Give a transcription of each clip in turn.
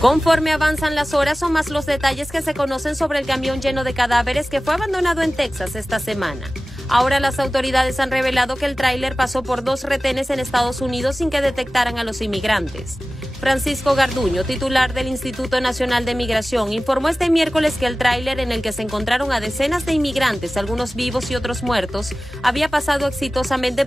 Conforme avanzan las horas, son más los detalles que se conocen sobre el camión lleno de cadáveres que fue abandonado en Texas esta semana. Ahora las autoridades han revelado que el tráiler pasó por dos retenes en Estados Unidos sin que detectaran a los inmigrantes. Francisco Garduño, titular del Instituto Nacional de Migración, informó este miércoles que el tráiler en el que se encontraron a decenas de inmigrantes, algunos vivos y otros muertos, había pasado exitosamente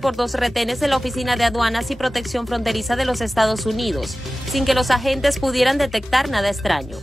por dos retenes de la Oficina de Aduanas y Protección Fronteriza de los Estados Unidos, sin que los agentes pudieran detectar nada extraño.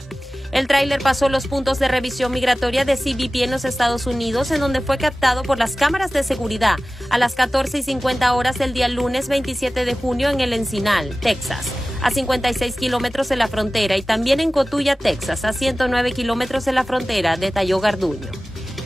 El tráiler pasó los puntos de revisión migratoria de CBP en los Estados Unidos, en donde fue captado por las cámaras de seguridad a las 14 y 50 horas del día lunes 27 de junio en el Encinal, Texas, a 56 kilómetros de la frontera, y también en Cotulla, Texas, a 109 kilómetros de la frontera, detalló Garduño.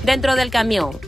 Dentro del camión,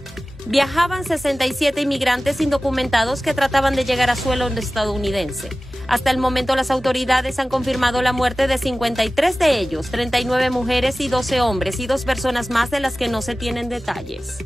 viajaban 67 inmigrantes indocumentados que trataban de llegar a suelo estadounidense. Hasta el momento las autoridades han confirmado la muerte de 53 de ellos, 39 mujeres y 12 hombres y dos personas más de las que no se tienen detalles.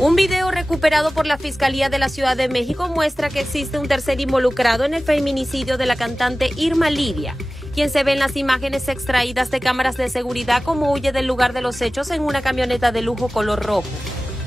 Un video recuperado por la Fiscalía de la Ciudad de México muestra que existe un tercer involucrado en el feminicidio de la cantante Irma Lidia, quien se ve en las imágenes extraídas de cámaras de seguridad como huye del lugar de los hechos en una camioneta de lujo color rojo.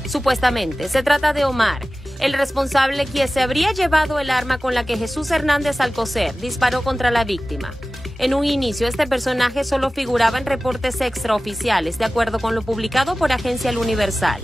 Supuestamente, se trata de Omar, el responsable quien se habría llevado el arma con la que Jesús Hernández Alcocer disparó contra la víctima. En un inicio, este personaje solo figuraba en reportes extraoficiales, de acuerdo con lo publicado por Agencia El Universal.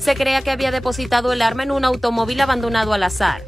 Se crea que había depositado el arma en un automóvil abandonado al azar.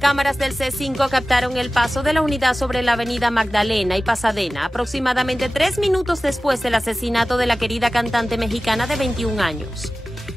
Cámaras del C5 captaron el paso de la unidad sobre la avenida Magdalena y Pasadena, aproximadamente tres minutos después del asesinato de la querida cantante mexicana de 21 años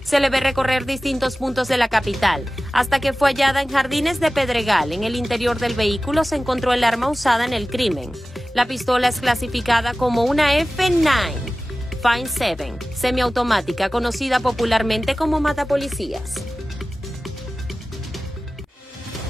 se le ve recorrer distintos puntos de la capital, hasta que fue hallada en Jardines de Pedregal. En el interior del vehículo se encontró el arma usada en el crimen. La pistola es clasificada como una F9 Fine 7, semiautomática, conocida popularmente como matapolicías.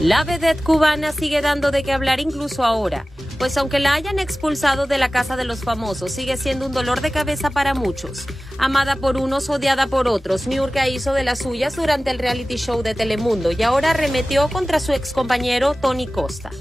La vedette cubana sigue dando de qué hablar incluso ahora pues aunque la hayan expulsado de la casa de los famosos, sigue siendo un dolor de cabeza para muchos. Amada por unos, odiada por otros, Niurka hizo de las suyas durante el reality show de Telemundo y ahora arremetió contra su excompañero Tony Costa.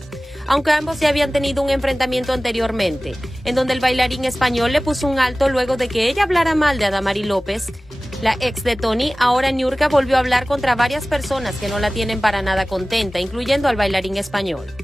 Aunque ambos ya habían tenido un enfrentamiento anteriormente, en donde el bailarín español le puso un alto luego de que ella hablara mal de Adamari López, la ex de Tony, ahora Niurka volvió a hablar contra varias personas que no la tienen para nada contenta, incluyendo al bailarín español.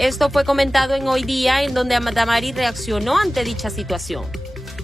Esto fue comentado en Hoy Día, en donde Adamari reaccionó ante dicha situación.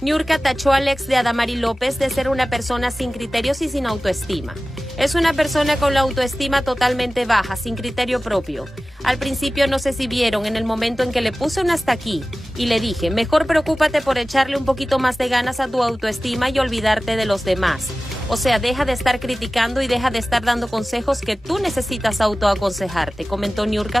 Niurka tachó al ex de Adamari López de ser una persona sin criterios y sin autoestima. Es una persona con la autoestima totalmente baja, sin criterio propio. Al principio no sé si vieron en el momento en que le puse un hasta aquí y le dije, mejor preocúpate por echarle un poquito más de ganas a tu autoestima y olvidarte de los demás. O sea, deja de estar criticando y deja de estar dando consejos que tú necesitas autoaconsejarte, comentó Niurka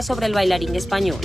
sobre el bailarín español.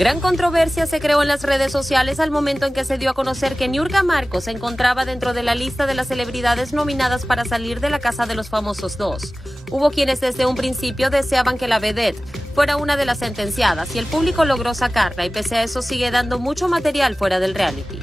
Gran controversia se creó en las redes sociales al momento en que se dio a conocer que Niurka Marcos se encontraba dentro de la lista de las celebridades nominadas para salir de la Casa de los Famosos 2. Hubo quienes desde un principio deseaban que la vedette fuera una de las sentenciadas y el público logró sacarla y pese a eso sigue dando mucho material fuera del reality.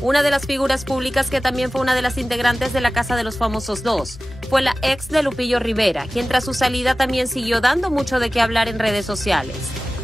Una de las figuras públicas que también fue una de las integrantes de la Casa de los Famosos 2 fue la ex de Lupillo Rivera, quien tras su salida también siguió dando mucho de qué hablar en redes sociales.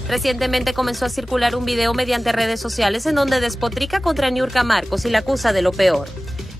Recientemente comenzó a circular un video mediante redes sociales en donde despotrica contra Niurka Marcos y la acusa de lo peor.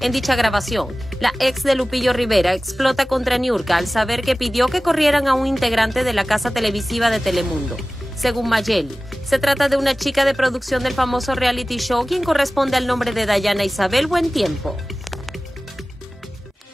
En dicha grabación, la ex de Lupillo Rivera explota contra Niurka al saber que pidió que corrieran a un integrante de la casa televisiva de Telemundo. Según Mayeli, se trata de una chica de producción del famoso reality show quien corresponde al nombre de Dayana Isabel Buen Tiempo.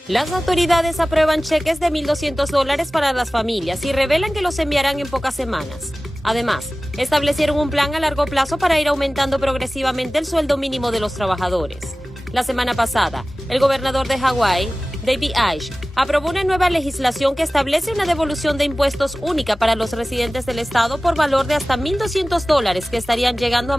Las autoridades aprueban cheques de 1.200 dólares para las familias y revelan que los enviarán en pocas semanas. Además, establecieron un plan a largo plazo para ir aumentando progresivamente el sueldo mínimo de los trabajadores. La semana pasada, el gobernador de Hawái, David Aish, aprobó una nueva legislación que establece una devolución de impuestos única para los residentes del estado por valor de hasta 1.200 dólares que estarían llegando a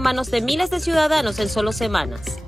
manos de miles de ciudadanos en solo semanas.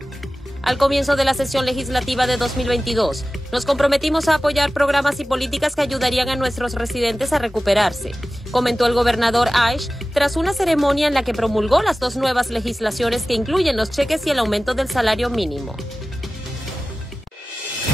Al comienzo de la sesión legislativa de 2022, nos comprometimos a apoyar programas y políticas que ayudarían a nuestros residentes a recuperarse, comentó el gobernador Aish tras una ceremonia en la que promulgó las dos nuevas legislaciones que incluyen los cheques y el aumento del salario mínimo.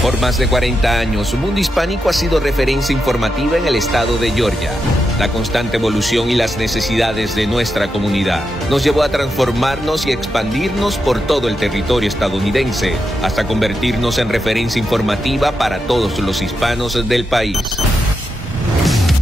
Por más de 40 años, Mundo Hispánico ha sido referencia informativa en el estado de Georgia. la constante evolución y las necesidades de nuestra comunidad. Nos llevó a transformarnos y expandirnos por todo el territorio estadounidense, hasta convertirnos en referencia informativa para todos los hispanos del país.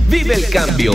Vive el cambio.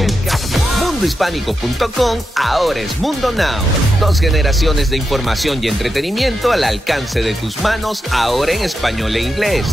Mundohispánico.com ahora es Mundo Now. Dos generaciones de información y entretenimiento al alcance de tus manos, ahora en español e inglés.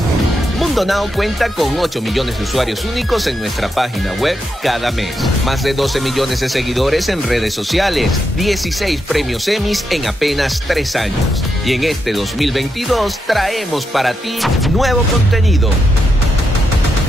Mundo Now cuenta con 8 millones de usuarios únicos en nuestra página web cada mes. Más de 12 millones de seguidores en redes sociales. 16 premios Emmys en apenas 3 años. Y en este 2022 traemos para ti nuevo contenido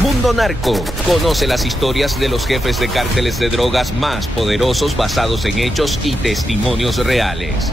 Mundo Narco. Conoce las historias de los jefes de cárteles de drogas más poderosos basados en hechos y testimonios reales.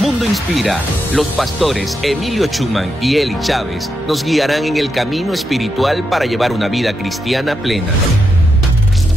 Mundo Inspira. Los pastores Emilio Chuman y Eli Chávez nos guiarán en el camino espiritual para llevar una vida cristiana plena.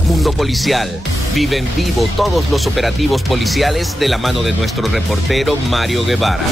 Mundo Policial. Viven vivo todos los operativos policiales de la mano de nuestro reportero Mario Guevara.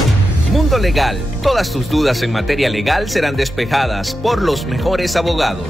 Mundo Legal. Todas tus dudas en materia legal serán despejadas por los mejores abogados.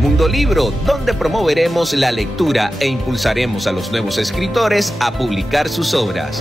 Mundo Libro, donde promoveremos la lectura e impulsaremos a los nuevos escritores a publicar sus obras.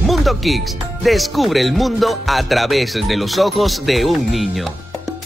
Mundo Kicks, descubre el mundo a través de los ojos de un niño.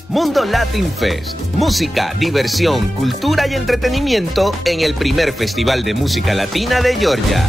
Mundo Latin Fest, música, diversión, cultura y entretenimiento en el primer festival de música latina de Georgia.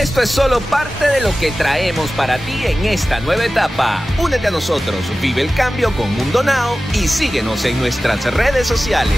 Esto es solo parte de lo que traemos para ti en esta nueva etapa. Únete a nosotros, vive el cambio con Mundo Now y síguenos en nuestras redes sociales.